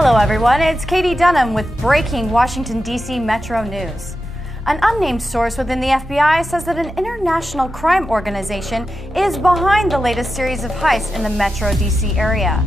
Hello, everyone. It's Katie Dunham with breaking Washington, D.C. Metro News. An unnamed source within the FBI says that an international crime organization is behind the latest series of heists in the Metro DC area.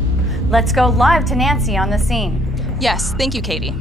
Let's go live to Nancy on the scene. Yes, thank you, Katie.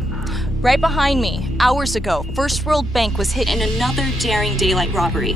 Right behind me, hours ago, First World Bank was hit in another daring daylight robbery.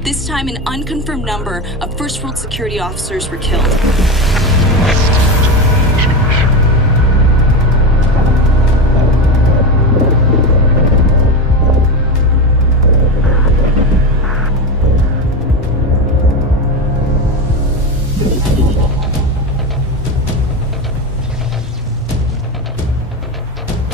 This time, an unconfirmed number of First World security officers were killed.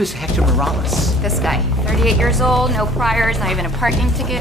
Who is Hector Morales? This guy, 38 years old, no priors, not even a parking ticket,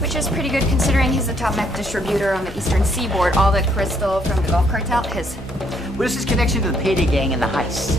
which is pretty good considering he's the top meth distributor on the eastern seaboard. All the crystal from the Gulf Cartel, his. What is his connection to the payday gang and the heist?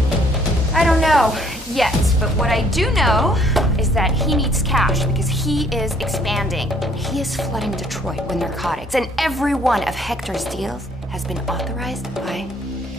I don't know yet, but what I do know is that he needs cash because he is expanding. He is flooding Detroit with narcotics, and every one of Hector's deals has been authorized by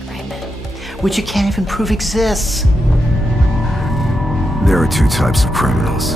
crime. Which you can't even prove exists. There are two types of criminals.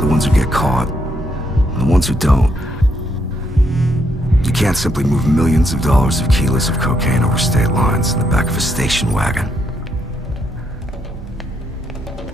The ones who get caught, and the ones who don't. You can't simply move millions of dollars of kilos of cocaine over state lines in the back of a station wagon.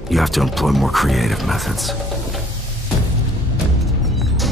You have to employ more creative methods.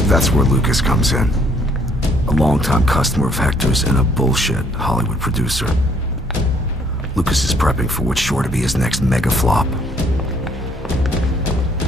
That's where Lucas comes in. A longtime customer of Hector's and a bullshit Hollywood producer. Lucas is prepping for what's sure to be his next mega flop.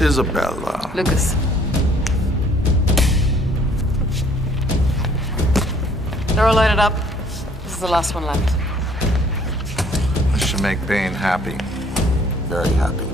Isabella. Lucas. They're all loaded up. This is the last one left. This should make Bain happy. Very happy.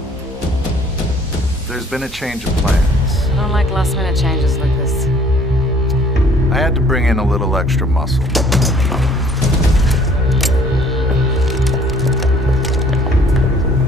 There's been a change of plans. I don't like last minute changes, Lucas. I had to bring in a little extra muscle.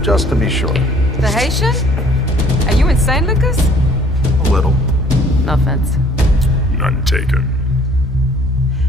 Just to be sure. The Haitian? Are you insane, Lucas? A little. No offense. None taken.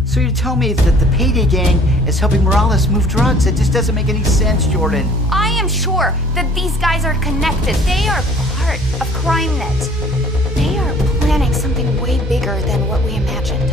So you tell me that the payday gang is helping Morales move drugs? It just doesn't make any sense, Jordan. I am sure that these guys are connected. They are part of CrimeNet. They are planning something way bigger than what we imagined.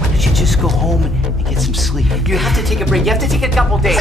Why don't you just go home and get some sleep? You have to take a break. You have to take a couple days.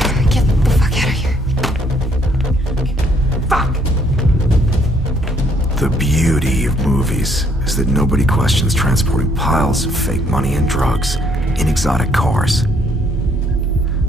Beauty of movies is that nobody questions transporting piles of fake money and drugs in exotic cars.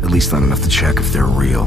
At least not enough to check if they're real.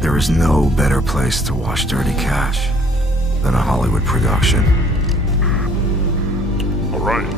There is no better place to wash dirty cash than a Hollywood production. All right.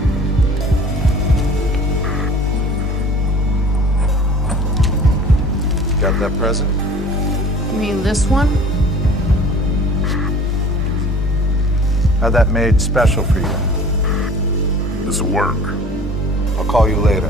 Got that present? You mean this one? Had that made special for you. This'll work. I'll call you later.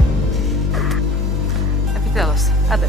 Epitelos. Ade.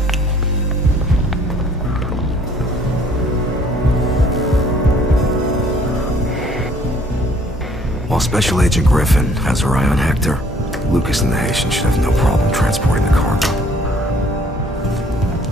While Special Agent Griffin has her eye on Hector, Lucas and the Haitian should have no problem transporting the cargo.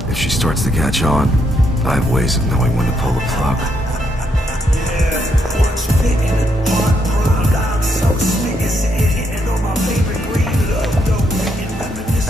If she starts to catch on, I have ways of knowing when to pull the plug.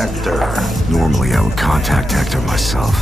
Hector. Normally, I would contact Hector myself.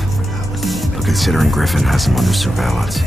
But considering Griffin has him under surveillance,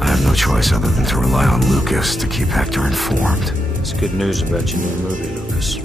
I have no choice other than to rely on Lucas to keep Hector informed. It's good news about your new movie, Lucas.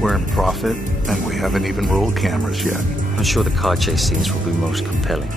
We're in profit, and we haven't even rolled cameras yet. I'm sure the car chase scenes will be most compelling.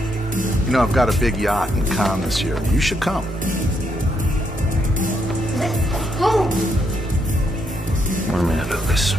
You know, I've got a big yacht in Cannes this year. You should come. One minute, Lucas.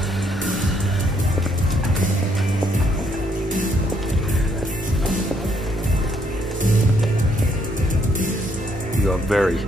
You are very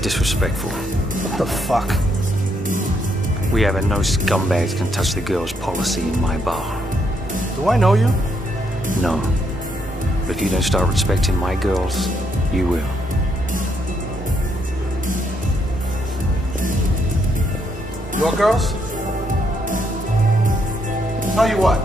disrespectful. What the fuck? We have a no scumbags can touch the girls policy in my bar. Do I know you? No. But if you don't start respecting my girls, you will. Your girls? Tell you what.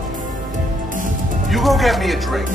You go get me a drink.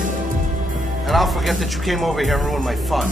And I'll forget that you came over here and ruined my fun.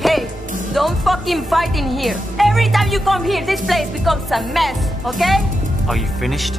Hey, don't fucking fight in here. Every time you come here, this place becomes a mess, okay? Are you finished?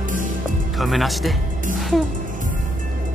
Terminaste?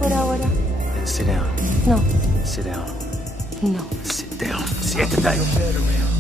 Ora, ora. Then sit down. No, Sit down. no. Sit down. Siéntate.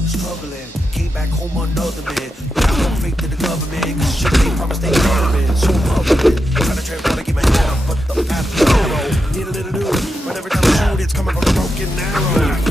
struggling. Back home another man. But I don't fake to the government. Cause shit they promised they government. So public. Trying to tread water, get my head up, but the path is narrow. Need a little news. But every time I shoot, it's coming from a broken arrow. Life.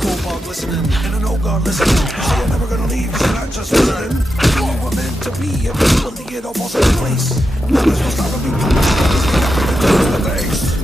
Cold ball glistening. And I know God listening. You say you're never gonna leave. You're not just visiting. You were meant to be. If you believe it all falls into place. Nothing's gonna stop me. Now that I got the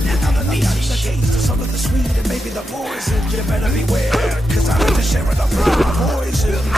gates to some of the sweet and maybe the poison, you better beware. Cause I like to share with my poison.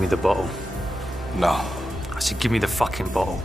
Me the bottle. No. I said, give me the fucking bottle.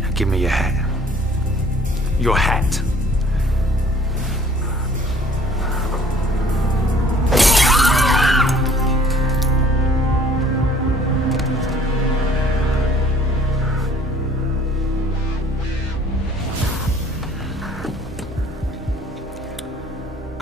Now give me your hat. Your hat.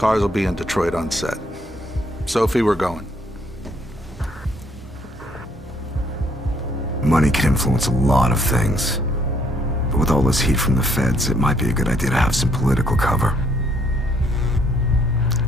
Cars will be in Detroit on set. Sophie, we're going. Money can influence a lot of things. But with all this heat from the feds, it might be a good idea to have some political cover.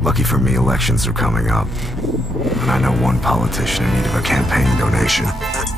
Lucky for me, elections are coming up. And I know one politician in need of a campaign donation.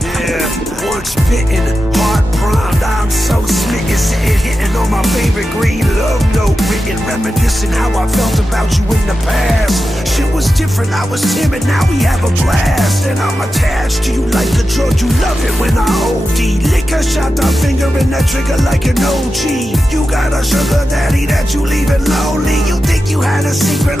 Yeah, once bitten, heart primed, I'm so smitten, sitting hitting on my favorite green love note written, reminiscing how I felt about you in the past. Shit was different, I was timid, now we have a blast, and I'm attached to you like a drug. You love it when I OD, lick a shot, the finger in that trigger like an OG. You got a sugar daddy that you leaving lonely. You think you had a secret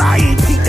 I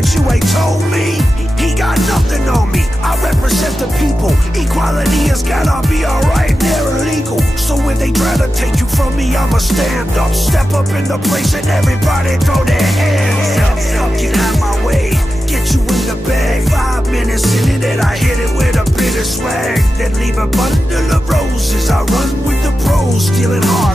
that you ain't told me? He got nothing on me. I represent the people. Equality is gotta be alright, they're illegal. So when they try to take you from me, I'ma stand up. Step up in the place and everybody throw their hands up. Get out my